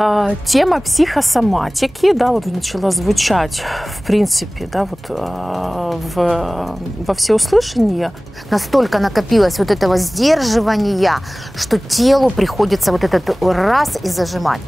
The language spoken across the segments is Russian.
А, Тема психосоматики, да, вот начала звучать, в принципе, да, вот а, в, во всеуслышание. Настолько накопилось вот этого сдерживания, что телу приходится вот этот раз и зажимать.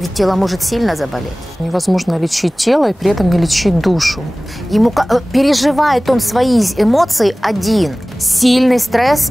Ведь тело может сильно заболеть. Невозможно лечить тело и при этом не лечить душу. Ему э, переживает он свои эмоции один. Сильный стресс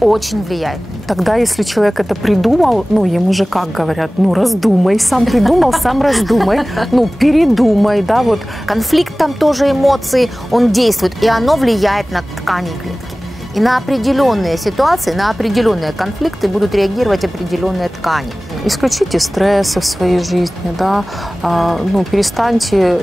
очень влияет. Тогда, если человек это придумал, ну, ему же как говорят, ну, раздумай, сам придумал, сам раздумай, ну, передумай, да, вот. Конфликт там тоже эмоции, он действует, и оно влияет на ткани клетки. И на определенные ситуации, на определенные конфликты будут реагировать определенные ткани. Исключите стрессы в своей жизни, да, а, ну, перестаньте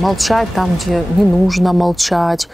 молчать там, где не нужно молчать.